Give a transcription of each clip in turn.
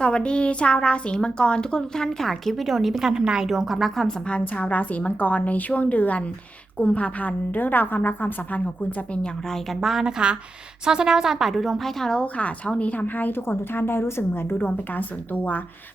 สวัสดีชาวราศีมังกรทุกคนทุกท่านค่ะ คลิปวิดีโอนี้เป็นการทำนายดวงความรักความสัมพันธ์ชาวราศีมังกรในช่วงเดือน กุมภาพันธ์ เรื่องราวความรักความสัมพันธ์ของคุณจะเป็นอย่างไรกันบ้างนะคะช่องชาแนลอาจารย์ป่าดูดวงไพ่ทาโร่ค่ะ ช่องนี้ทำให้ทุกคนทุกท่านได้รู้สึกเหมือนดูดวงเป็นการส่วนตัว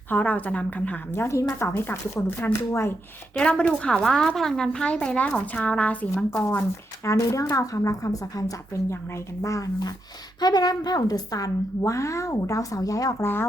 เพราะเราจะนำคำถามยอดฮิตมาตอบให้กับทุกคนทุกท่านด้วย เดี๋ยวเรามาดูค่ะว่าพลังงานไพ่ใบแรกของชาวราศีมังกรนะในเรื่องราวความรักความสัมพันธ์จะเป็นอย่างไรกันบ้างนะคะไพ่ใบแรกเป็นไพ่ของเดอะซันว้าวดาวเสาร์ย้ายออกแล้ว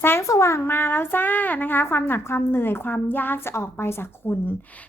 แสงสว่างมาแล้วจ้านะคะ ความหนักความเหนื่อยความยากจะออกไปจากคุณ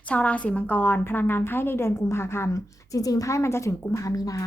ชาวราศีมังกร พลังงานไพ่ในเดือนกุมภาพันธ์จริงๆไพ่มันจะถึงกุมภามีนา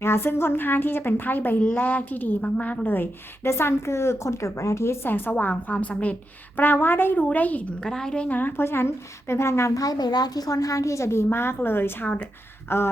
นะคะซึ่งค่อนข้างที่จะเป็นไพ่ใบแรกที่ดีมากๆเลยเดอะซันคือคนเกิดวันอาทิตย์แสงสว่างความสำเร็จ แปลว่าได้รู้ได้เห็นก็ได้ด้วยนะ เพราะฉะนั้นเป็นพลังงานไพ่ใบแรกที่ค่อนข้างที่จะดีมากเลย ชาว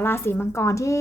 ราศีมังกรที่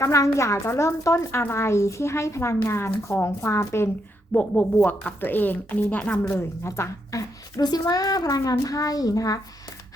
กำลังอยากจะเริ่มต้นอะไรที่ให้พลังงานของความเป็น บวกบวกบวกกับตัวเอง อันนี้แนะนำเลยนะจ๊ะอะดูซิว่าพลังงานไพ่นะคะ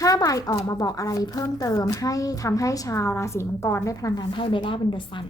ห้าใบออกมาบอกอะไรเพิ่มเติมให้ทำให้ชาวราศีมังกรได้พลังงานไพ่เบล่าเป็นเดอะซัน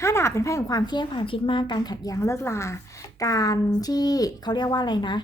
ห้าดาบเป็นไพ่ของความเครียดความคิดมากการขัดแย้งเลิกลา การที่เขาเรียกว่าอะไรนะ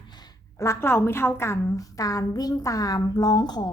รักเราไม่เท่ากัน การวิ่งตามร้องขอ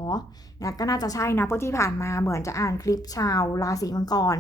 นะก็น่าจะใช่นะเพราะที่ผ่านมาเหมือนจะอ่านคลิปชาวราศีมังกร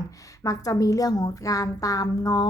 มักจะมีเรื่องของการตามง้อ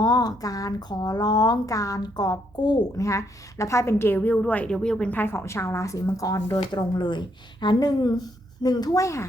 การขอร้อง การกอบกู้นะคะและไพ่เป็นเดวิลด้วยเดวิลเป็นไพ่ของชาวราศีมังกรโดยตรงเลยนะหนึ่งหนึ่งถ้วยค่ะ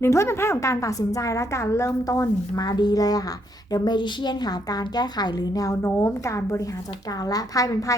หนึ่งถ้วยเป็นไพ่ของการตัดสินใจและการเริ่มต้นมาดีเลยค่ะ The Magician ค่ะการแก้ไขหรือแนวโน้ม การบริหารจัดการและไพ่เป็นไพ่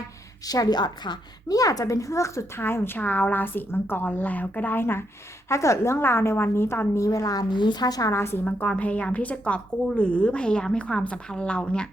ชาริออตค่ะ นี่อาจจะเป็นเฮือกสุดท้ายของชาวราศีมังกรแล้วก็ได้นะ ถ้าเกิดเรื่องราวในวันนี้ตอนนี้เวลานี้ถ้าชาวราศีมังกรพยายามที่จะกอบกู้หรือพยายามให้ความสัมพันธ์เราเนี่ย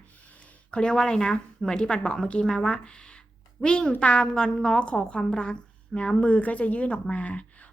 เขาเรียกว่าอะไรนะ เหมือนที่ปัดบอกเมื่อกี้มาว่า วิ่งตามงอนง้อขอความรักนะมือก็จะยื่นออกมา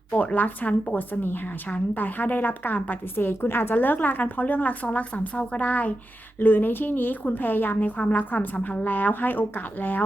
โปรดรักฉันโปรดเสน่หาฉัน แต่ถ้าได้รับการปฏิเสธ คุณอาจจะเลิกลากันเพราะเรื่องรักซ้อนรักสามเศร้าก็ได้ หรือในที่นี้คุณพยายามในความรักความสัมพันธ์แล้ว ให้โอกาสแล้ว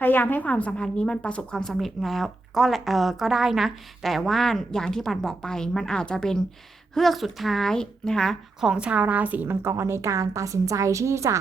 พยายามให้ความสัมพันธ์นี้มันประสบความสำเร็จแล้ว ก็เออก็ได้นะ แต่ว่าอย่างที่ปัดบอกไป มันอาจจะเป็นเฮือกสุดท้ายนะคะของชาวราศีมังกรในการตัดสินใจที่จะ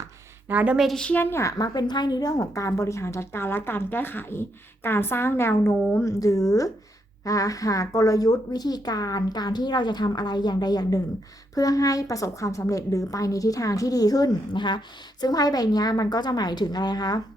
นะ The Magician เนี่ยมักเป็นไพ่ในเรื่องของการบริหารจัดการและการแก้ไข การสร้างแนวโน้มหรือ หากลยุทธ์วิธีการการที่เราจะทำอะไรอย่างใดอย่างหนึ่ง เพื่อให้ประสบความสำเร็จหรือไปในทิศทางที่ดีขึ้นนะคะ ซึ่งไพ่ใบนี้มันก็จะหมายถึงอะไรคะ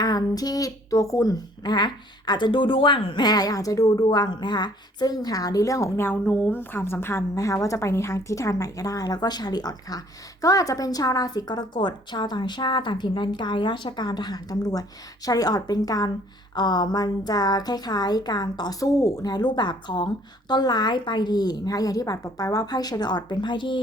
การที่ตัวคุณนะคะอาจจะดูดวงนะอาจจะดูดวงนะคะซึ่งหาในเรื่องของแนวโน้มความสัมพันธ์นะคะว่าจะไปในทางทิศทางไหนก็ได้ แล้วก็ชาริออตค่ะ ก็อาจจะเป็นชาวราศีกรกฎชาวต่างชาติ ต่างถิ่นแดนไกลราชการทหารตำรวจ ชาริออตเป็นการเอ่อมันจะคล้ายๆการต่อสู้ในรูปแบบของต้นร้ายไปดีนะคะอย่างที่บัดบอกไปว่าไพ่ชาริออตเป็นไพ่ที่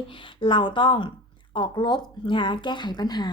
เราต้อง ออกลบนะคะแก้ไขปัญหา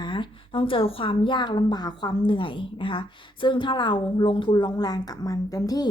ต้องเจอความยากลำบากความเหนื่อยนะคะ ซึ่งถ้าเราลงทุนลงแรงกับมันเต็มที่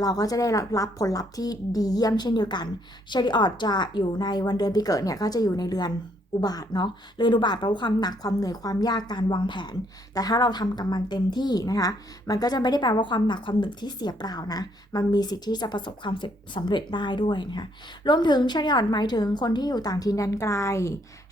เราก็จะได้รับผลลัพธ์ที่ดีเยี่ยมเช่นเดียวกันเชาริออดจะอยู่ในวันเดือนปีเกิดเนี่ยก็จะอยู่ในเดือน อุบาทเนาะเรือนอุบาทแปลว่าความหนักความเหนื่อยความยากการวางแผน แต่ถ้าเราทำกับมันเต็มที่นะคะ มันก็จะไม่ได้แปลว่าความหนักความหนึกที่เสียเปล่านะ มันมีสิทธิ์ที่จะประสบความสำเร็จได้ด้วยนะคะรวมถึงชาริออตหมายถึงคนที่อยู่ต่างถิ่นแดนไกล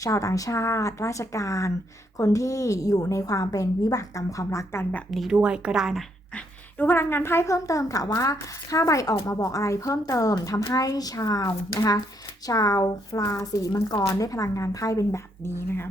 ชาวต่างชาติ ราชการ คนที่อยู่ในความเป็นวิบากกรรมความรักกันแบบนี้ด้วยก็ได้นะ ดูพลังงานไพ่เพิ่มเติมค่ะว่าถ้าใบออกมาบอกอะไรเพิ่มเติมทำให้ชาวนะคะ ชาวราศีมังกรได้พลังงานไพ่เป็นแบบนี้นะคะ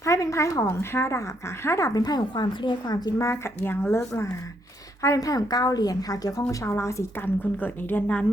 ไพ่เป็นไพ่ของ 5 ดาบค่ะ 5 ดาบเป็นไพ่ของความเครียดความคิดมากขัดแย้งเลิกลา ไพ่เป็นไพ่ของเก้าเหรียญค่ะ เกี่ยวข้องกับชาวราศีกันคนเกิดในเดือนนั้น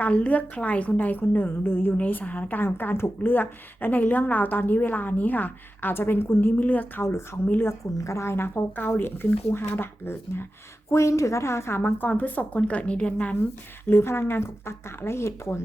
การเลือกใครคนใดคนหนึ่ง หรืออยู่ในสถานการณ์ของการถูกเลือก และในเรื่องราวตอนนี้เวลานี้ค่ะ อาจจะเป็นคุณที่ไม่เลือกเขาหรือเขาไม่เลือกคุณก็ได้นะ เพราะเก้าเหรียญขึ้นคู่ห้าดาบเลยนะคะควีนถือกระทาค่ะมังกรพฤษภคนเกิดในเดือนนั้น หรือพลังงานของตรกะและเหตุผล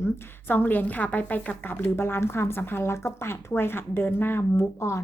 สองเหรียญค่ะไปไปกับกับหรือบาลานซ์ความสัมพันธ์แล้วก็แปดถ้วยค่ะเดินหน้ามุกออน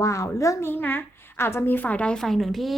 ว้าว เรื่องนี้นะ อาจจะมีฝ่ายใดฝ่ายหนึ่งที่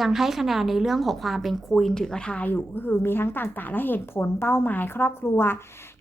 ยังให้คะแนนในเรื่องของความเป็นควีนถือกระทาอยู่ ก็คือมีทั้งตรรกะและเหตุผลเป้าหมาย ครอบครัว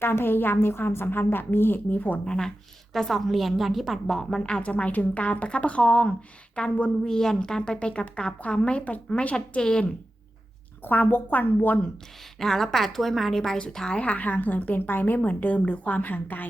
การพยายามในความสัมพันธ์แบบมีเหตุมีผลนะนะแต่สองเหรียญอย่างที่ปัดบอกมันอาจจะหมายถึงการประคับประคอง การวนเวียน การไปไปกับกับความไม่ไม่ชัดเจน ความวกควันวนนะคะแล้วแปดถ้วยมาในใบสุดท้ายค่ะห่างเหินเปลี่ยนไปไม่เหมือนเดิมหรือความห่างไกล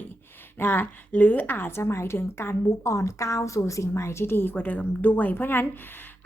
นะหรืออาจจะหมายถึงการ move on ก้าวสู่สิ่งใหม่ที่ดีกว่าเดิมด้วย เพราะฉะนั้น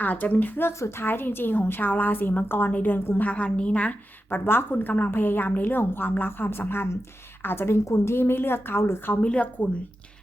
อาจจะเป็นเทือกสุดท้ายจริง ๆ ของชาวราศีมังกรในเดือนกุมภาพันธ์นี้นะปัดว่าคุณกำลังพยายามในเรื่องของความรักความสัมพันธ์ อาจจะเป็นคุณที่ไม่เลือกเขาหรือเขาไม่เลือกคุณ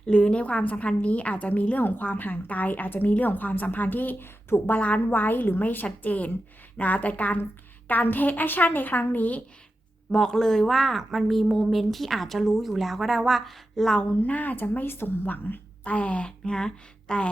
หรือในความสัมพันธ์นี้อาจจะมีเรื่องของความห่างไกล อาจจะมีเรื่องของความสัมพันธ์ที่ถูกบาลานซ์ไว้หรือไม่ชัดเจนนะแต่การการเทคแอคชั่นในครั้งนี้ บอกเลยว่ามันมีโมเมนต์ที่อาจจะรู้อยู่แล้วก็ได้ว่า เราน่าจะไม่สมหวังแต่นะแต่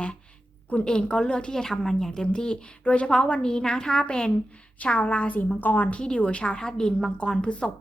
คุณเองก็เลือกที่จะทำมันอย่างเต็มที่ โดยเฉพาะวันนี้นะถ้าเป็นชาวราศีมังกรที่ดีลกับชาวธาตุดินมังกรพฤษภ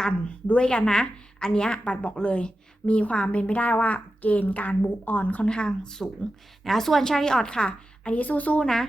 กันด้วยกันนะ อันเนี้ยบัดบอกเลย มีความเป็นไปได้ว่าเกณฑ์การ move on ค่อนข้างสูงนะส่วนชาริออตค่ะ อันนี้สู้ๆนะ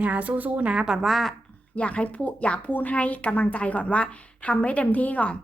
นะสู้ๆนะปัดว่า อยากให้พูดอยากพูดให้กำลังใจก่อนว่าทำให้เต็มที่ก่อน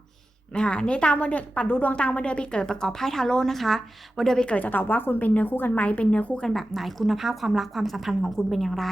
นะคะในตามวันเดือนปัดดูดวงตามวันเดือนปีเกิดประกอบไพ่ทาโร่นะคะวันเดือนปีเกิดจะตอบว่าคุณเป็นเนื้อคู่กันไหมเป็นเนื้อคู่กันแบบไหนคุณภาพความรักความสัมพันธ์ของคุณเป็นอย่างไร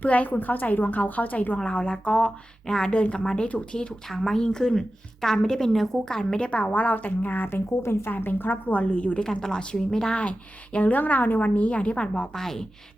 เพื่อให้คุณเข้าใจดวงเขาเข้าใจดวงเราแล้วก็นะคะเดินกลับมาได้ถูกที่ถูกทางมากยิ่งขึ้น การไม่ได้เป็นเนื้อคู่กันไม่ได้แปลว่าเราแต่งงานเป็นคู่เป็นแฟนเป็นครอบครัวหรืออยู่ด้วยกันตลอดชีวิตไม่ได้ อย่างเรื่องราวในวันนี้อย่างที่ปัดบอกไป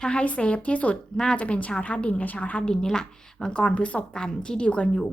ถ้าให้เซฟที่สุดน่าจะเป็นชาวธาตุดินกับชาวธาตุดินนี่แหละมังกรพฤษภกันที่ดีลกันอยู่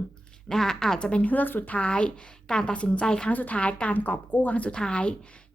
นะคะอาจจะเป็นเฮือกสุดท้าย การตัดสินใจครั้งสุดท้าย การกอบกู้ครั้งสุดท้าย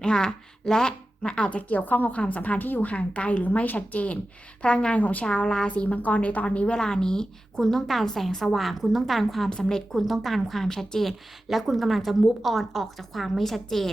นะคะและมันอาจจะเกี่ยวข้องกับความสัมพันธ์ที่อยู่ห่างไกลหรือไม่ชัดเจน พลังงานของชาวราศีมังกรในตอนนี้เวลานี้ คุณต้องการแสงสว่าง คุณต้องการความสำเร็จ คุณต้องการความชัดเจน และคุณกำลังจะ move on ออกจากความไม่ชัดเจน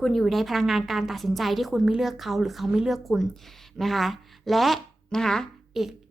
คุณอยู่ในพลังงานการตัดสินใจที่คุณไม่เลือกเขาหรือเขาไม่เลือกคุณนะคะ และนะคะ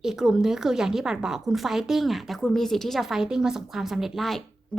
อีกกลุ่มนึงคืออย่างที่ปัดบอกคุณ fighting อะแต่คุณมีสิทธิ์ที่จะ fighting ประสบความสำเร็จได้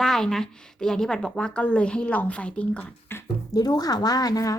ได้นะ แต่อย่างที่ปัดบอกว่าก็เลยให้ลอง fighting ก่อนอะเดี๋ยวดูค่ะว่านะคะ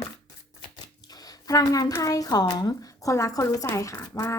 พลังงานไพ่ของคนรักคนรู้ใจค่ะว่า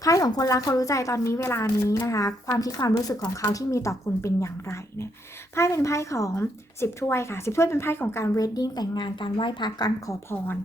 ไพ่ของคนรักคนรู้ใจตอนนี้เวลานี้นะคะ ความคิดความรู้สึกของเขาที่มีต่อคุณเป็นอย่างไรเนี่ยไพ่เป็นไพ่ของสิบถ้วยค่ะสิบถ้วยเป็นไพ่ของการเวดดิ้งแต่งงานการไหว้พระการขอพร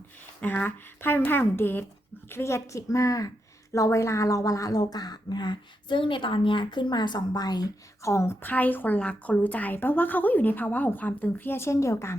นะคะไพ่เป็นไพ่ของเดทเครียดคิดมาก รอเวลารอเวลาโลกาสนะคะซึ่งในตอนนี้ขึ้นมาสองใบของไพ่คนรักคนรู้ใจแปลว่าเขาก็อยู่ในภาวะของความตึงเครียดเช่นเดียวกัน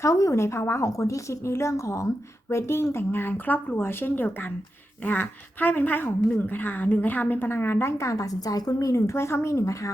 เขาอยู่ในภาวะของคนที่คิดในเรื่องของเวดดิ้งแต่งงานครอบครัวเช่นเดียวกันนะคะไพ่เป็นไพ่ของหนึ่งคาถาหนึ่งคาถาเป็นพลังงานด้านการตัดสินใจ คุณมีหนึ่งถ้วยเขามีหนึ่งคาถา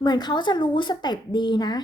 เหมือนเขาจะรู้สเต็ปดีนะ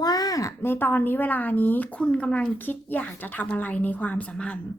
ว่าในตอนนี้เวลานี้คุณกำลังคิดอยากจะทำอะไรในความสัมพันธ์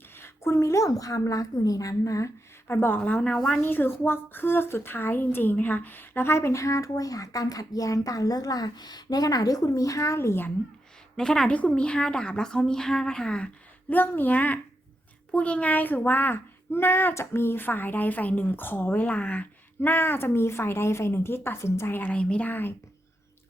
คุณมีเรื่องของความรักอยู่ในนั้นนะ ปันบอกแล้วนะว่านี่คือขั้วเครือกสุดท้ายจริง ๆนะคะ แล้วไพ่เป็นห้าถ้วยค่ะ การขัดแย้งการเลิกลาในขณะที่คุณมีห้าเหรียญ ในขณะที่คุณมีห้าดาบแล้วเขามีห้ากระทา เรื่องเนี้ยพูดง่ายๆคือว่าน่าจะมีฝ่ายใดฝ่ายหนึ่งขอเวลา น่าจะมีฝ่ายใดฝ่ายหนึ่งที่ตัดสินใจอะไรไม่ได้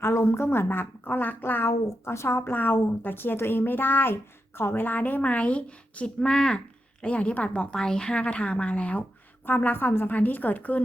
อารมณ์ก็เหมือนแบบก็รักเราก็ชอบเรา แต่เคลียร์ตัวเองไม่ได้ ขอเวลาได้ไหม คิดมาก และอย่างที่ปัดบอกไปห้ากระทามาแล้ว ความรักความสัมพันธ์ที่เกิดขึ้น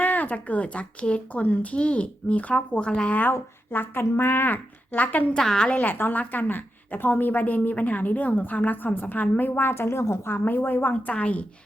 น่าจะเกิดจากเคสคนที่มีครอบครัวกันแล้ว รักกันมาก รักกันจ๋าเลยแหละตอนรักกันอะแต่พอมีประเด็นมีปัญหาในเรื่องของความรักความสัมพันธ์ไม่ว่าจะเรื่องของความไม่ไว้วางใจ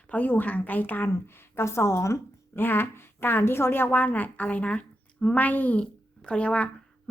เพราะอยู่ห่างไกลกันกับสองนะคะการที่เขาเรียกว่าอะไรนะ ไม่เขาเรียกว่า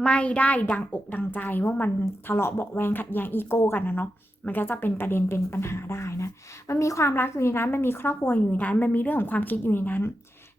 ไม่ได้ดังอกดังใจว่ามันทะเลาะเบาแวงขัดแย้งอีโก้กันนะเนาะ มันก็จะเป็นประเด็นเป็นปัญหาได้นะ มันมีความรักอยู่ในนั้น มันมีครอบครัวอยู่ในนั้น มันมีเรื่องของความคิดอยู่ในนั้น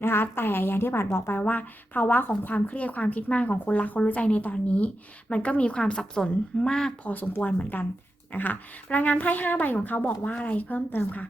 นะคะ แต่อย่างที่บัตรบอกไปว่า ภาวะของความเครียดความคิดมากของคนรักคนรู้ใจในตอนนี้ มันก็มีความสับสนมากพอสมควรเหมือนกันนะคะพลังงานไพ่ห้าใบของเขาบอกว่าอะไรเพิ่มเติมค่ะ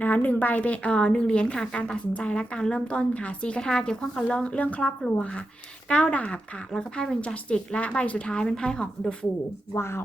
นะคะหนึ่งใบเป็นเอ่อหนึ่งเหรียญค่ะ การตัดสินใจและการเริ่มต้นค่ะสีกระทาเกี่ยวข้องกับเรื่องเรื่องครอบครัวค่ะเก้าดาบค่ะ แล้วก็ไพ่เป็น justice และใบสุดท้ายเป็นไพ่ของ the fool ว้าว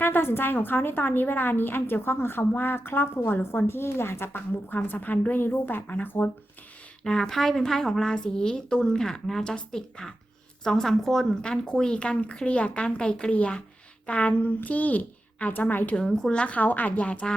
การตัดสินใจของเขาในตอนนี้เวลานี้อันเกี่ยวข้องกับคำว่าครอบครัวหรือคนที่อยากจะปักหมุดความสัมพันธ์ด้วยในรูปแบบอนาคตนะคะไพ่เป็นไพ่ของราศีตุลค่ะนะ justice ค่ะสองสามคนการคุยการเคลียร์การไกลเกลี่ยการที่อาจจะหมายถึงคุณและเขาอาจอยากจะ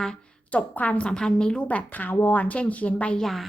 จบความสัมพันธ์ในรูปแบบถาวร เช่นเขียนใบหย่า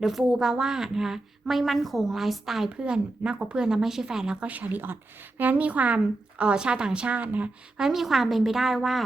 The Fool แปลว่านะคะไม่มั่นคงไลฟ์สไตล์เพื่อนมากกว่าเพื่อนนะไม่ใช่แฟนแล้วก็ชาริออตเพราะฉะนั้นมีความเออชาวต่างชาตินะคะเพราะฉะนั้นมีความเป็นไปได้ว่า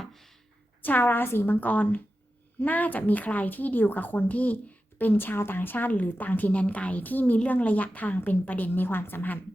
ชาวราศีมังกร น่าจะมีใครที่ดีลกับคนที่เป็นชาวต่างชาติ หรือต่างถิ่นแดนไกลที่มีเรื่องระยะทางเป็นประเด็นในความสัมพันธ์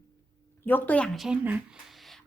ยกตัวอย่างเช่นนะ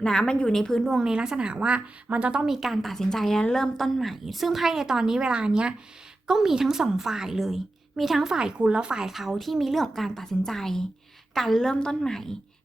นะมันอยู่ในพื้นดวงในลักษณะว่า มันจะต้องมีการตัดสินใจและเริ่มต้นใหม่ ซึ่งไพ่ในตอนนี้เวลาเนี้ยก็มีทั้งสองฝ่ายเลย มีทั้งฝ่ายคุณและฝ่ายเขาที่มีเรื่องของการตัดสินใจ การเริ่มต้นใหม่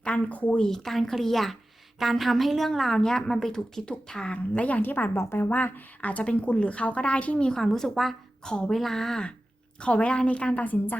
การคุย การเคลียร์การทำให้เรื่องราวเนี้ยมันไปถูกทิศถูกทาง และอย่างที่บาทบอกไปว่า อาจจะเป็นคุณหรือเขาก็ได้ที่มีความรู้สึกว่าขอเวลา ขอเวลาในการตัดสินใจ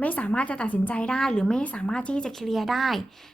ไม่สามารถจะตัดสินใจได้ หรือไม่สามารถที่จะเคลียร์ได้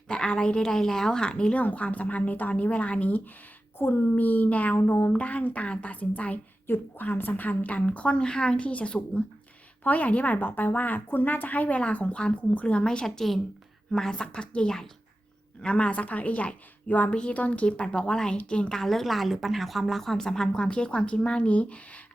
แต่อะไรใด ๆ แล้วค่ะ ในเรื่องของความสัมพันธ์ในตอนนี้เวลานี้ คุณมีแนวโน้มด้านการตัดสินใจ หยุดความสัมพันธ์กันค่อนข้างที่จะสูง เพราะอย่างที่บาทบอกไปว่า คุณน่าจะให้เวลาของความคลุมเครือไม่ชัดเจน มาสักพักใหญ่ๆนะมาสักพักใหญ่ๆย้อนไปที่ต้นคลิปปัดบอกว่าอะไรเกณฑ์การเลิกลาหรือปัญหาความรักความสัมพันธ์ความเครียดความคิดมากนี้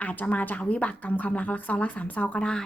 อาจจะมาจากวิบากกรรมความรักรักซ้อนรักสามเศร้าก็ได้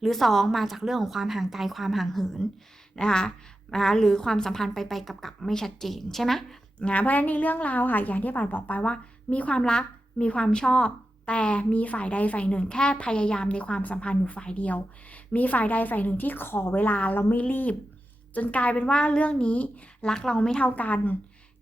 หรือ 2 มาจากเรื่องของความห่างไกลความห่างเหินนะคะนะหรือความสัมพันธ์ไปไปกับกับไม่ชัดเจนใช่ไหมนะเพราะฉะนั้นในเรื่องราวค่ะ อย่างที่ปานบอกไปว่า มีความรักมีความชอบ แต่มีฝ่ายใดฝ่ายหนึ่ง แค่พยายามในความสัมพันธ์อยู่ฝ่ายเดียว มีฝ่ายใดฝ่ายหนึ่งที่ขอเวลาเราไม่รีบ จนกลายเป็นว่าเรื่องนี้รักเราไม่เท่ากัน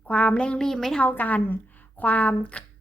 ความเร่งรีบไม่เท่ากัน ความ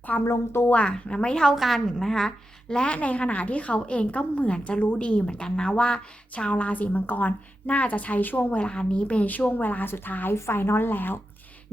ความลงตัวนะไม่เท่ากันนะคะ และในขณะที่เขาเองก็เหมือนจะรู้ดีเหมือนกันนะว่า ชาวราศีมังกรน่าจะใช้ช่วงเวลานี้เป็นช่วงเวลาสุดท้ายไฟนอลแล้ว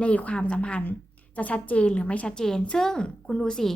ในความสัมพันธ์จะชัดเจนหรือไม่ชัดเจน ซึ่งคุณดูสิ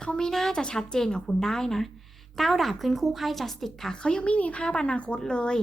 เขาไม่น่าจะชัดเจนกับคุณได้นะก้าวดาบขึ้นคู่ไพ่จัสติกค่ะเขายังไม่มีภาพอนาคตเลย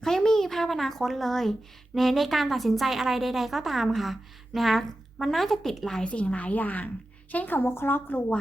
เขายังไม่มีภาพอนาคตเลยในในการตัดสินใจอะไรใด ๆ ก็ตามค่ะนะคะมันน่าจะติดหลายสิ่งหลายอย่าง เช่นคำว่าครอบครัว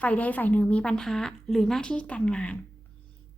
ฝ่ายใดฝ่ายหนึ่งมีปัญหาหรือหน้าที่การงาน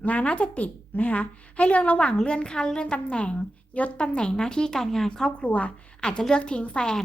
งานน่าจะติดนะคะ ให้เลือกระหว่างเลื่อนขั้นเลื่อนตำแหน่ง ยศตำแหน่งหน้าที่การงานครอบครัว อาจจะเลือกทิ้งแฟน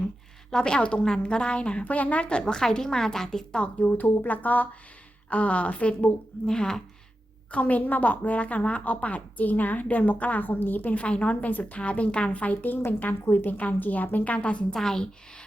เราไปเอาตรงนั้นก็ได้นะ เพราะฉะนั้นถ้าเกิดว่าใครที่มาจาก TikTok YouTube แล้วก็เฟซบุ๊กนะคะ คอมเมนต์มาบอกด้วยล้วกันว่าออปัดจริงนะ เดือนมกราคมนี้เป็นไฟนอลเป็นสุดท้ายเป็นการไฟติ้งเป็นการคุยเป็นการเกียร์เป็นการตัดสินใจ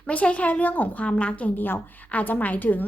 ไม่ใช่แค่เรื่องของความรักอย่างเดียว อาจจะหมายถึง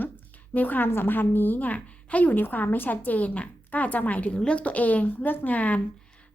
ในความสัมพันธ์นี้เนี่ยถ้าอยู่ในความไม่ชัดเจนน่ะก็อาจจะหมายถึงเลือกตัวเอง เลือกงาน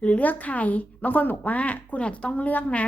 หรือเลือกใคร บางคนบอกว่าคุณอาจจะต้องเลือกนะ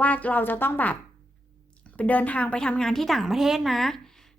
ว่าเราจะต้องแบบเดินทางไปทำงานที่ต่างประเทศนะ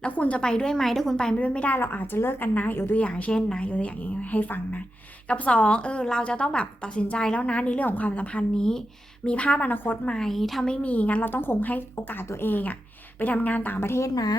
แล้วคุณจะไปด้วยไหมถ้าคุณไปไม่ด้วยไม่ได้เราอาจจะเลิกกันนะยกตัวอย่างเช่นนะยกตัวอย่างให้ฟังนะ กับสองเออเราจะต้องแบบตัดสินใจแล้วนะในเรื่องของความสัมพันธ์นี้ มีภาพอนาคตไหมถ้าไม่มีงั้นเราต้องคงให้โอกาสตัวเองอะไปทำงานต่างประเทศนะ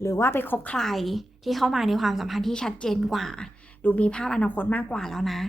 หรือว่าไปคบใครที่เข้ามาในความสัมพันธ์ที่ชัดเจนกว่า ดูมีภาพอนาคตมากกว่าแล้วนะ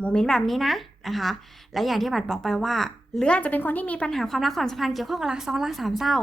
โมเมนต์แบบนี้นะนะคะ และอย่างที่บัดบอกไปว่าหรืออาจจะเป็นคนที่มีปัญหาความรักความสัมพันธ์เกี่ยวข้องกับรักซ้อนรักสามเศร้า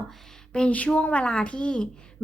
เป็นช่วงเวลาที่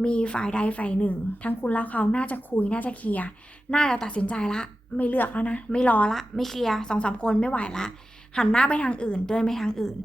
มีฝ่ายใดฝ่ายหนึ่ง ทั้งคุณและเขาน่าจะคุยน่าจะเคลียร์น่าจะตัดสินใจละ ไม่เลือกแล้วนะ ไม่รอละ ไม่เคลียร์สองสามคนไม่ไหวละ หันหน้าไปทางอื่น เดินไปทางอื่น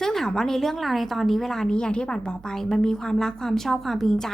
ซึ่งถามว่าในเรื่องราวในตอนนี้เวลานี้อย่างที่บัดบอกไป มันมีความรักความชอบความจริงใจ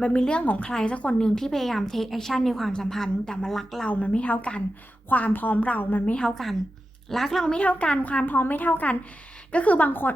มันมีเรื่องของใครสักคนหนึ่งที่พยายามเทคแอคชั่นในความสัมพันธ์ แต่มันรักเรามันไม่เท่ากัน ความพร้อมเรามันไม่เท่ากัน รักเราไม่เท่ากัน ความพร้อมไม่เท่ากัน ก็คือบางคน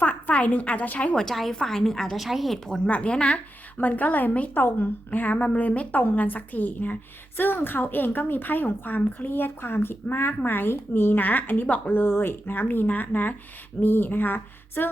ฝ่ายฝ่ายหนึ่งอาจจะใช้หัวใจฝ่ายหนึ่งอาจจะใช้เหตุผลแบบนี้นะ มันก็เลยไม่ตรงนะคะมันเลยไม่ตรงกันสักทีนะซึ่งเขาเองก็มีไพ่ของความเครียดความคิดมากไหมมีนะ อันนี้บอกเลยนะคะมีนะนะมีนะคะ ซึ่ง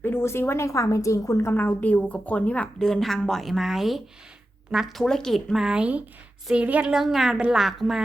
ไปดูซิว่าในความเป็นจริง คุณกำลังดิวกับคนที่แบบเดินทางบ่อยไหมนักธุรกิจไหมซีเรียสเรื่องงานเป็นหลักไหม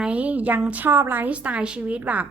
ยังชอบไลฟ์สไตล์ชีวิตแบบ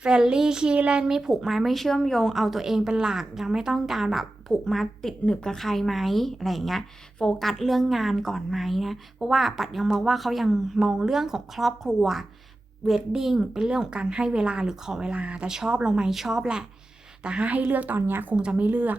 เฟรนลี่ขี้เล่นไม่ผูกไม้ไม่เชื่อมโยง เอาตัวเองเป็นหลักยังไม่ต้องการแบบผูกมัดติดหนึบกับใครไหมอะไรอย่างเงี้ยโฟกัสเรื่องงานก่อนไหมนะเพราะว่าปัดยังมองว่าเขายังมองเรื่องของครอบครัวเวดดิ้งเป็นเรื่องของการให้เวลาหรือขอเวลา แต่ชอบเราไหมชอบแหละ แต่ถ้าให้เลือกตอนนี้คงจะไม่เลือก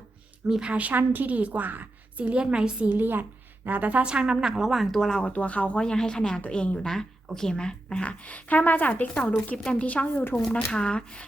มีพาชั่นที่ดีกว่าซีเรียสไหมซีเรียสนะแต่ถ้าชั่งน้ำหนักระหว่างตัวเรากับตัวเขาก็ยังให้คะแนนตัวเองอยู่นะ โอเคไหมนะคะใครมาจาก t ิ k t o k ดูคลิปเต็มที่ช่อง YouTube นะคะ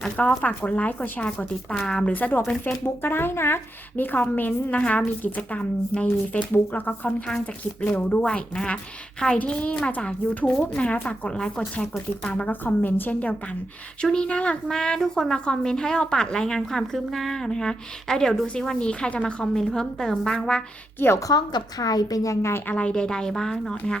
แล้วก็ฝากกดไลค์ กดแชร์ กดติดตาม หรือสะดวกเป็น Facebook ก็ได้นะ มีคอมเมนต์นะคะ มีกิจกรรมใน Facebook แล้วก็ค่อนข้างจะคลิปเร็วด้วยนะคะ ใครที่มาจาก YouTube นะคะฝากกดไลค์ กดแชร์ กดติดตาม แล้วก็คอมเมนต์เช่นเดียวกันช่วงนี้น่ารักมาก ทุกคนมาคอมเมนต์ให้เอาปัดรายงานความคืบหน้านะคะ แล้วเดี๋ยวดูซิวันนี้ใครจะมาคอมเมนต์เพิ่มเติมบ้างว่า เกี่ยวข้องกับใครเป็นยังไงอะไรใด ๆ บ้างเนาะนะคะ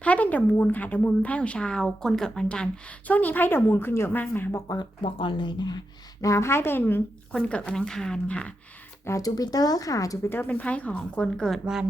ไพ่เป็นเดอะมูนค่ะเดอะมูนเป็นไพ่ของชาวคนเกิดวันจันทร์ช่วงนี้ไพ่เดอะมูนขึ้นเยอะมากนะ บอกก่อนบอกก่อนเลยนะคะนะไพ่เป็นคนเกิดวันอังคารค่ะจูปิเตอร์ค่ะจูปิเตอร์เป็นไพ่ของคนเกิดวัน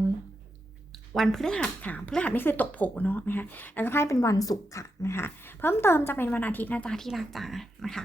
วันพฤหัสค่ะพฤหัสนี่คือตกโผเนาะนะคะแล้วก็ไพ่เป็นวันศุกร์ค่ะนะคะเพิ่มเติมจะเป็นวันอาทิตย์นะจ๊ะที่รักจ๋านะคะ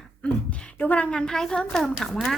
ดูพลังงานไพ่เพิ่มเติมค่ะว่า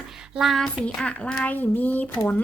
ราศีอะไรมีผล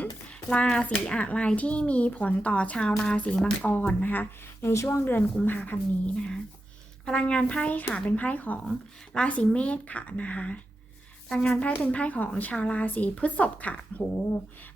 ราศีอะไรที่มีผลต่อชาวราศีมังกรนะคะ ในช่วงเดือนกุมภาพันธ์นี้นะคะ พลังงานไพ่ค่ะเป็นไพ่ของราศีเมษค่ะนะคะพลังงานไพ่เป็นไพ่ของชาวราศีพฤษภค่ะโห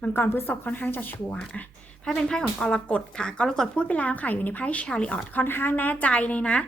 มังกรพฤษภค่อนข้างจะชัวร์อะไพ่เป็นไพ่ของกรกฎค่ะกรกฎพูดไปแล้วค่ะอยู่ในไพ่ชาริออตค่อนข้างแน่ใจเลยนะ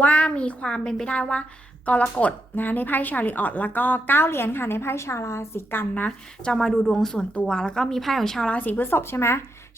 ว่ามีความเป็นไปได้ว่ากรกฎนะในไพ่ชาริออตแล้วก็เก้าเหรียญค่ะในไพ่ชาวราศีกันนะ จะมาดูดวงส่วนตัว แล้วก็มีไพ่ของชาวราศีพฤษภใช่ไหม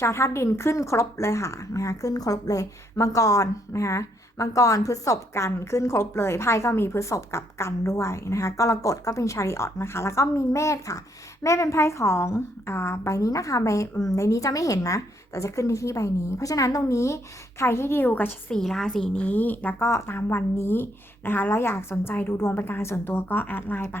ชาวธาตุดินขึ้นครบเลยค่ะนะคะขึ้นครบเลยมังกรนะคะมังกรพฤษภกันขึ้นครบเลยไพ่ก็มีพฤษภกับกันด้วยนะคะกรกฎก็เป็นชาริออตนะคะ แล้วก็มีเมษค่ะ เมษเป็นไพ่ของอ่าใบนี้นะคะใบในนี้จะไม่เห็นนะ แต่จะขึ้นที่ใบนี้ เพราะฉะนั้นตรงนี้ใครที่ดีลกับสี่ราศีนี้ แล้วก็ตามวันนี้นะคะแล้วอยากสนใจดูดวงเป็นการส่วนตัวก็แอดไลน์ปั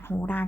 ดโหรา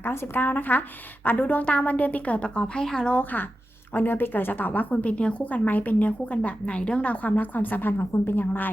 99 นะคะปัดดูดวงตามวันเดือนปีเกิดประกอบไพ่ทาโร่ค่ะ วันเดือนปีเกิดจะตอบว่าคุณเป็นเนื้อคู่กันไหมเป็นเนื้อคู่กันแบบไหนเรื่องราวความรักความสัมพันธ์ของคุณเป็นอย่างไร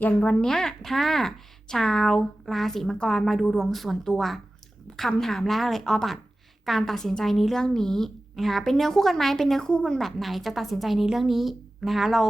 อย่างวันเนี้ยถ้าชาวราศีมังกรมาดูดวงส่วนตัวคำถามแรกเลยออบัตการตัดสินใจในเรื่องนี้นะคะเป็นเนื้อคู่กันไหมเป็นเนื้อคู่เป็นแบบไหนจะตัดสินใจในเรื่องนี้นะคะเรา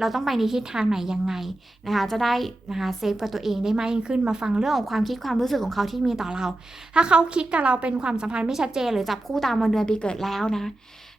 เราต้องไปในทิศทางไหนยังไงนะคะจะได้นะคะเซฟกับตัวเองได้มากยิ่งขึ้นมาฟังเรื่องของความคิดความรู้สึกของเขาที่มีต่อเรา ถ้าเขาคิดกับเราเป็นความสัมพันธ์ไม่ชัดเจน หรือจับคู่ตามวันเดือนปีเกิดแล้วนะ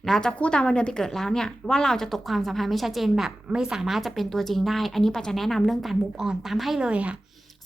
นะจะคู่ตามวันเดือนปีเกิดแล้วเนี่ยว่าเราจะตกความสัมพันธ์ไม่ชัดเจนแบบ ไม่สามารถจะเป็นตัวจริงได้ อันนี้ปาจะแนะนำเรื่องการมุฟออนตามให้เลยค่ะ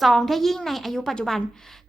สองถ้ายิ่งในอายุปัจจุบัน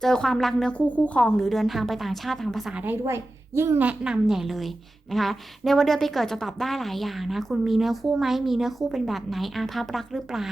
เจอความรักเนื้อคู่คู่ครองหรือเดินทางไปต่างชาติทางภาษาได้ด้วย ยิ่งแนะนำใหญ่เลยนะคะ ในวันเดือนไปเกิดจะตอบได้หลายอย่างนะ คุณมีเนื้อคู่ไหมมีเนื้อคู่เป็นแบบไหนอาภัพรักหรือเปล่า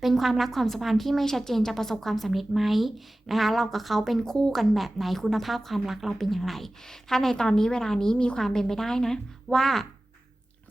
เป็นความรักความสัมพันธ์ที่ไม่ชัดเจนจะประสบความสำเร็จไหมนะคะ เรากับเขาเป็นคู่กันแบบไหนคุณภาพความรักเราเป็นอย่างไร ถ้าในตอนนี้เวลานี้มีความเป็นไปได้นะ ว่า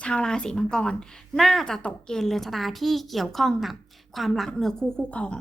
ชาวราศีมังกร น่าจะตกเกณฑ์เรือนชะตาที่เกี่ยวข้องกับความรักเนื้อคู่คู่ครอง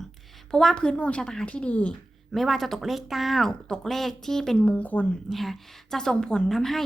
เพราะว่าพื้นดวงชะตาที่ดี ไม่ว่าจะตกเลข 9 ตกเลขที่เป็นมงคลนะคะจะส่งผลทำให้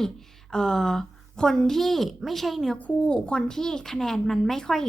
คนที่ไม่ใช่เนื้อคู่ คนที่คะแนนมันไม่ค่อย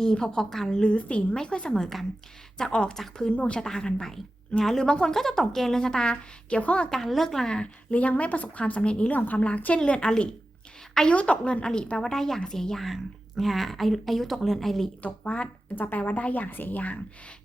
ดีพอๆกัน หรือศีลไม่ค่อยเสมอกัน จะออกจากพื้นดวงชะตากันไปนะหรือบางคนก็จะตกเกณฑ์เรือนชะตา เกี่ยวข้องกับการเลิกลา หรือยังไม่ประสบความสำเร็จในเรื่องของความรัก เช่นเรือนอริอายุตกเรือนอริแปลว่าได้อย่างเสียอย่าง นะคะอายุตกเรือนไอริตกว่าจะแปลว่าได้อย่างเสียอย่าง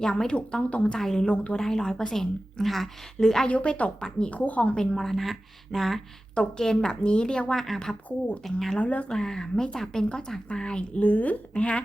ยังไม่ถูกต้องตรงใจหรือลงตัวได้ร้อยเปอร์เซ็นต์นะคะหรืออายุไปตกปัตนิคู่ครองเป็นมรณะนะตกเกณฑ์แบบนี้เรียกว่าอาภัพคู่แต่งงานแล้วเลิกลาไม่จากเป็นก็จากตายหรือนะคะ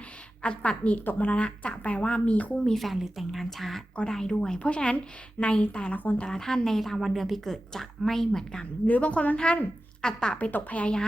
อัตปัตนิตกมรณะจะแปลว่ามีคู่มีแฟนหรือแต่งงานช้าก็ได้ด้วย เพราะฉะนั้นในแต่ละคนแต่ละท่านในตามวันเดือนปีเกิดจะไม่เหมือนกัน หรือบางคนบางท่าน อัตตะไปตกพยายะ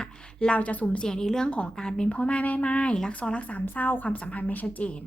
เราจะสุ่มเสี่ยงในเรื่องของการเป็นพ่อแม่แม่ไม้รักซ้อนรักสามเศร้าความสัมพันธ์ไม่ชัดเจน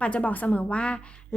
ปัจจะบอกเสมอว่า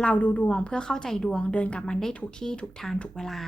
เราดูดวงเพื่อเข้าใจดวงเดินกับมันได้ถูกที่ถูกทางถูกเวลา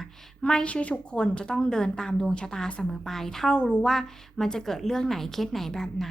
ไม่ใช่ทุกคนจะต้องเดินตามดวงชะตาเสมอไป เท่ารู้ว่ามันจะเกิดเรื่องไหนเคสไหนแบบไหน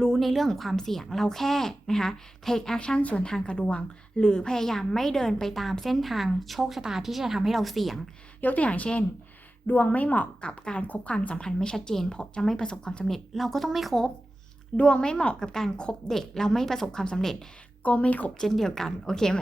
รู้ในเรื่องของความเสี่ยงเราแค่นะคะ take action ส่วนทางกระดวง หรือพยายามไม่เดินไปตามเส้นทางโชคชะตาที่จะทำให้เราเสี่ยง ยกตัวอย่างเช่น ดวงไม่เหมาะกับการคบความสัมพันธ์ไม่ชัดเจนเพราะจะไม่ประสบความสำเร็จ เราก็ต้องไม่คบ ดวงไม่เหมาะกับการคบเด็กแล้วไม่ประสบความสำเร็จ ก็ไม่คบเช่นเดียวกัน โอเคไหม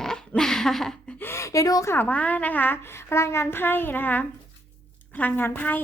เดี๋ยวดูค่ะว่านะคะพลังงานไพ่นะคะพลังงานไพ่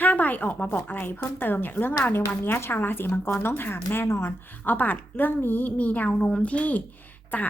ห้าใบออกมาบอกอะไรเพิ่มเติมอย่างเรื่องราวในวันนี้ชาวราศีมังกรต้องถามแน่นอน เอาบัตรเรื่องนี้มีแนวโน้มที่จะ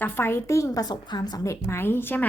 จะไฟติ้งประสบความสำเร็จไหมใช่ไหม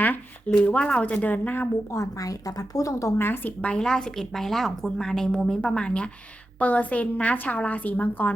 หรือว่าเราจะเดินหน้ามูฟออนไป แต่พัดพูดตรงๆนะ 10 ใบแรก 11 ใบแรกของคุณมาในโมเมนต์ประมาณเนี้ยเปอร์เซ็นต์นะชาวราศีมังกร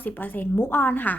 8-90%มูฟออนค่ะ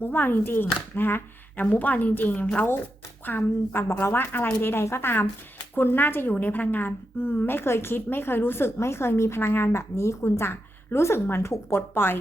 มูฟออนจริงๆนะคะแต่มูฟออนจริง ๆ แล้วความปันบอกเราว่าอะไรใด ๆ ก็ตาม คุณน่าจะอยู่ในพลังงานอืมไม่เคยคิด ไม่เคยรู้สึก ไม่เคยมีพลังงานแบบนี้ คุณจะรู้สึกเหมือนถูกปลดปล่อย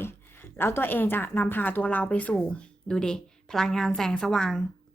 แล้วตัวเองจะนำพาตัวเราไปสู่ดูดิ พลังงานแสงสว่าง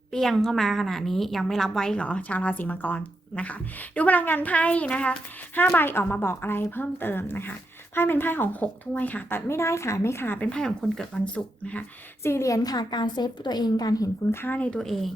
เปี้ยงเข้ามาขนาดนี้ยังไม่รับไว้เหรอ ชาวราศีมังกรนะคะ ดูพลังงานไพ่นะคะห้าใบออกมาบอกอะไรเพิ่มเติมนะคะไพ่เป็นไพ่ของหกถ้วยค่ะ ตัดไม่ได้ขายไม่ขาดเป็นไพ่ของคนเกิดวันศุกร์นะคะสี่เหรียญค่ะ การเซฟตัวเอง การเห็นคุณค่าในตัวเอง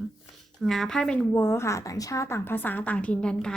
นะไพ่เป็นเวิร์ค่ะ ต่างชาติต่างภาษาต่างถิ่นแดนไกล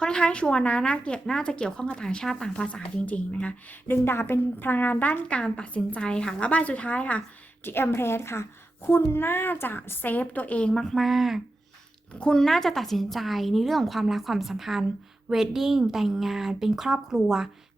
ค่อนข้างชัวร์นะ น่าเกี่ยวน่าจะเกี่ยวข้องกับต่างชาติต่างภาษาจริง ๆ นะคะ ดึงดาเป็นพลังงานด้านการตัดสินใจค่ะ แล้วใบสุดท้ายค่ะ The Empress ค่ะ คุณน่าจะเซฟตัวเองมากๆ คุณน่าจะตัดสินใจในเรื่องของความรักความสัมพันธ์เวดดิ้งแต่งงานเป็นครอบครัว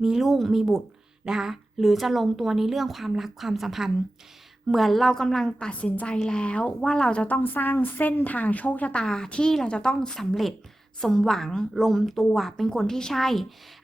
มีลูกมีบุตรนะคะหรือจะลงตัวในเรื่องความรักความสัมพันธ์ เหมือนเรากำลังตัดสินใจแล้วว่าเราจะต้องสร้างเส้นทางโชคชะตาที่เราจะต้องสำเร็จสมหวังลงตัวเป็นคนที่ใช่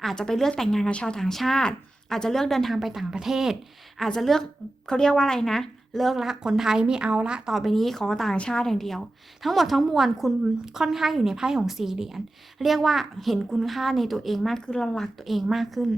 อาจจะไปเลือกแต่งงานกับชาวต่างชาติ อาจจะเลือกเดินทางไปต่างประเทศ อาจจะเลือกเขาเรียกว่าอะไรนะ เลิกละคนไทยไม่เอาละ ต่อไปนี้ขอต่างชาติอย่างเดียว ทั้งหมดทั้งมวลคุณค่อนข้างอยู่ในไพ่ของสี่เหรียญเรียกว่าเห็นคุณค่าในตัวเองมากขึ้นและรักตัวเองมากขึ้น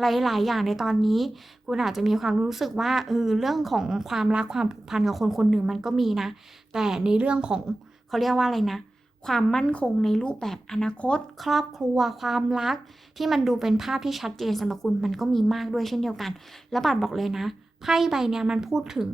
หลาย ๆ อย่างในตอนนี้ คุณอาจจะมีความรู้สึกว่าเออเรื่องของความรักความผูกพันกับคนคนหนึ่งมันก็มีนะ แต่ในเรื่องของเขาเรียกว่าอะไรนะ ความมั่นคงในรูปแบบอนาคต ครอบครัว ความรัก ที่มันดูเป็นภาพที่ชัดเจนสำหรับคุณมันก็มีมากด้วยเช่นเดียวกัน แล้วบัตรบอกเลยนะไพ่ใบเนี้ยมันพูดถึง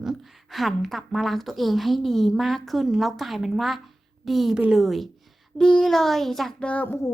หันกลับมารักตัวเองให้ดีมากขึ้น แล้วกลายเป็นว่า ดีไปเลย ดีเลยจากเดิมโอ้โห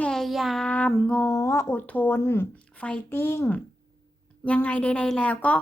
พยายามง้ออดทน ไฟติ้งยังไงใด ๆ แล้วก็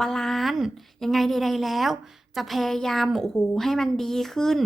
บาลานซ์ยังไงใด ๆ แล้ว จะพยายามโอ้โหให้มันดีขึ้น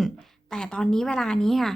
แต่ตอนนี้เวลานี้ค่ะ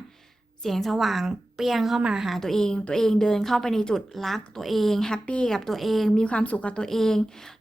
เสียงสว่างเปรียงเข้ามาหาตัวเอง ตัวเองเดินเข้าไปในจุดรักตัวเองแฮปปี้กับตัวเอง มีความสุขกับตัวเอง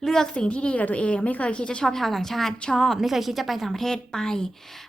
เลือกสิ่งที่ดีกับตัวเอง ไม่เคยคิดจะชอบชาวต่างชาติชอบ ไม่เคยคิดจะไปต่างประเทศไป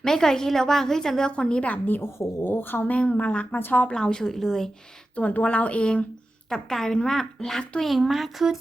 ไม่เคยคิดเลยว่าเฮ้ยจะเลือกคนนี้แบบนี้โอ้โหเขาแม่งมารักมาชอบเราเฉยเลย ส่วนตัวเราเองกับกลายเป็นว่ารักตัวเองมากขึ้น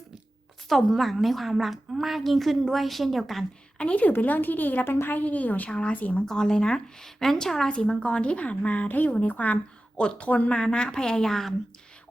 สมหวังในความรักมากยิ่งขึ้นด้วยเช่นเดียวกัน อันนี้ถือเป็นเรื่องที่ดีและเป็นไพ่ที่ดีของชาวราศีมังกรเลยนะเพราะฉะนั้นชาวราศีมังกรที่ผ่านมาถ้าอยู่ในความอดทนมานะพยายาม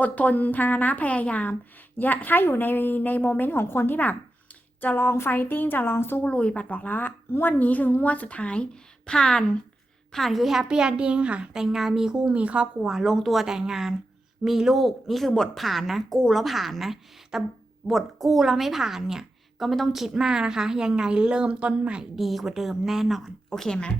อดทนพานะพยายาม ถ้าอยู่ในในโมเมนต์ของคนที่แบบ จะลองไฟติ้งจะลองสู้ลุย ปัดบอกแล้วงวดนี้คืองวดสุดท้าย ผ่านผ่านคือแฮปปี้ e อนดิ้งค่ะ แต่งงานมีคู่มีครอบครัว ลงตัวแต่งงาน มีลูกนี่คือบทผ่านนะ กู้แล้วผ่านนะ แต่บทกู้แล้วไม่ผ่านเนี่ย ก็ไม่ต้องคิดมากนะคะ ยังไงเริ่มต้นใหม่ดีกว่าเดิมแน่นอน โอเคไหม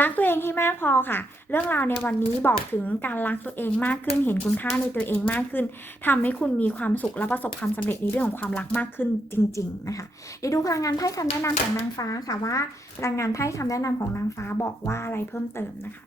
รักตัวเองให้มากพอค่ะ เรื่องราวในวันนี้บอกถึงการรักตัวเองมากขึ้น เห็นคุณค่าในตัวเองมากขึ้นทำให้คุณมีความสุขและประสบความสำเร็จในเรื่องของความรักมากขึ้นจริง ๆ นะคะเดี๋ยวดูพลังงานไพ่คำแนะนำของนางฟ้าค่ะว่า พลังงานไพ่คำแนะนำของนางฟ้าบอกว่าอะไรเพิ่มเติมนะคะ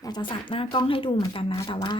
อยากจะสับหน้ากล้องให้ดูเหมือนกันนะ แต่ว่า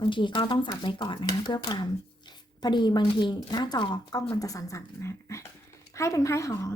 บางทีก็ต้องสับไว้ก่อนนะคะเพื่อความ พอดีบางทีหน้าจอกล้องมันจะสั่นๆนะไพ่เป็นไพ่หอม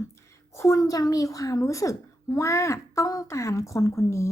คุณยังมีความรู้สึกว่าต้องการคนคนนี้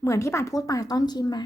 เหมือนที่ปานพูดมาต้นคลิปไหม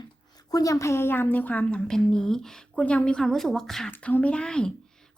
คุณยังพยายามในความสัมพันธ์นี้ คุณยังมีความรู้สึกว่าขาดเขาไม่ได้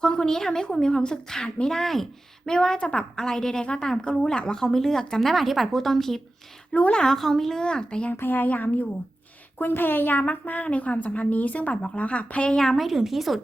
คนคนนี้ทำให้คุณมีความรู้สึกขาดไม่ได้ ไม่ว่าจะแบบอะไรใด ๆ ก็ตามก็รู้แหละว่าเขาไม่เลือกจำได้ป่ะที่ปัดพูดต้นคลิป รู้แหละว่าเขาไม่เลือก แต่ยังพยายามอยู่ คุณพยายามมากๆในความสัมพันธ์นี้ ซึ่งปัดบอกแล้วค่ะ พยายามให้ถึงที่สุด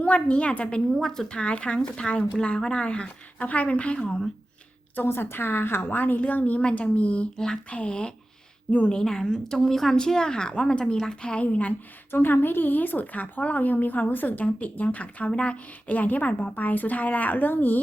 งวดนี้อาจจะเป็นงวดสุดท้ายครั้งสุดท้ายของคุณแล้วก็ได้ค่ะ แล้วไพ่เป็นไพ่ของจงศรัทธาค่ะว่าในเรื่องนี้มันจะมีรักแท้อยู่ในนั้น จงมีความเชื่อค่ะ ว่ามันจะมีรักแท้อยู่ในนั้น จงทำให้ดีที่สุดค่ะ เพราะเรายังมีความรู้สึกยังติดยังขัดเขาไม่ได้ แต่อย่างที่บัตรบอกไปสุดท้ายแล้ว เรื่องนี้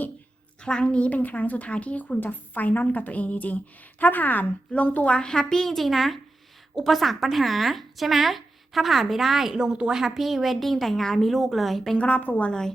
ครั้งนี้เป็นครั้งสุดท้ายที่คุณจะไฟนอลกับตัวเองจริงๆ ถ้าผ่านลงตัวแฮปปี้จริงๆนะ อุปสรรคปัญหาใช่ไหม ถ้าผ่านไปได้ลงตัวแฮปปี้เวดดิ้งแต่งงานมีลูกเลย เป็นครอบครัวเลย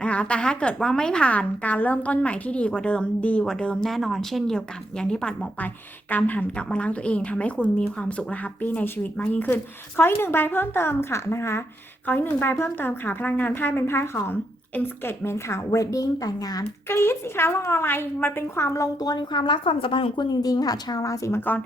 นะคะแต่ถ้าเกิดว่าไม่ผ่านการเริ่มต้นใหม่ที่ดีกว่าเดิม ดีกว่าเดิมแน่นอนเช่นเดียวกัน อย่างที่ปัดบอกไป การหันกลับมาล้างตัวเองทำให้คุณมีความสุขและแฮปปี้ในชีวิตมากยิ่งขึ้น ขออีกหนึ่งใบเพิ่มเติมค่ะนะคะขออีกหนึ่งใบเพิ่มเติมค่ะ พลังงานไพ่เป็นไพ่ของ engagement ค่ะ wedding แต่งงาน กรี๊ดสิคะรออะไร มันเป็นความลงตัวในความรักความสัมพันธ์ของคุณจริงๆค่ะ ชาวราศีมังกร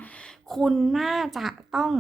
คุณน่าจะต้อง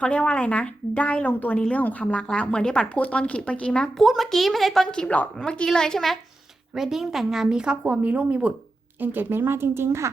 เขาเรียกว่าอะไรนะ ได้ลงตัวในเรื่องของความรักแล้วเหมือนที่ปัดพูดต้นคลิปเมื่อกี้ไหมพูดเมื่อกี้ไม่ใช่ต้นคลิปหรอกเมื่อกี้เลยใช่ไหมเวดดิ้งแต่งงานมีครอบครัวมีลูกมีบุตร engagement มาจริง ๆ ค่ะ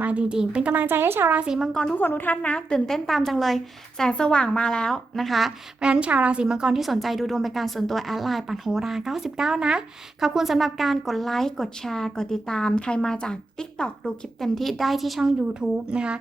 มาจริงๆ เป็นกำลังใจให้ชาวราศีมังกรทุกคนทุกท่านนะ ตื่นเต้นตามจังเลย แสงสว่างมาแล้วนะคะ เพราะฉะนั้นชาวราศีมังกรที่สนใจดูดวงเป็นการส่วนตัวแอดไลน์ปันโหรา 99 นะ ขอบคุณสำหรับการกดไลค์กดแชร์กดติดตาม ใครมาจาก TikTok ดูคลิปเต็มที่ได้ที่ช่อง YouTube นะคะ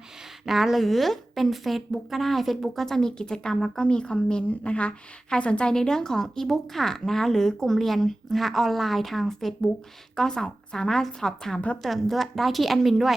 นะหรือเป็น Facebook ก็ได้ Facebook ก็จะมีกิจกรรมแล้วก็มีคอมเมนต์นะคะ ใครสนใจในเรื่องของ e-book ค่ะนะคะหรือกลุ่มเรียนนะคะออนไลน์ทาง Facebook ก็สสามารถสอบถามเพิ่มเติมด้วยได้ที่แอดมินด้วย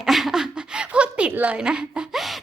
พูดติดเลยนะ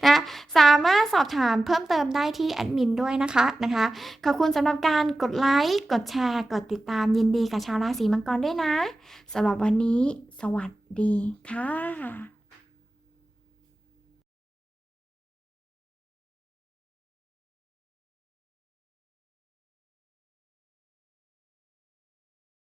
นะสามารถสอบถามเพิ่มเติมได้ที่แอดมินด้วยนะคะนะคะขอบคุณสำหรับการกดไลค์กดแชร์ กดติดตามยินดีกับชาวราศีมังกรด้วยนะสำหรับวันนี้ สวัสดีค่ะ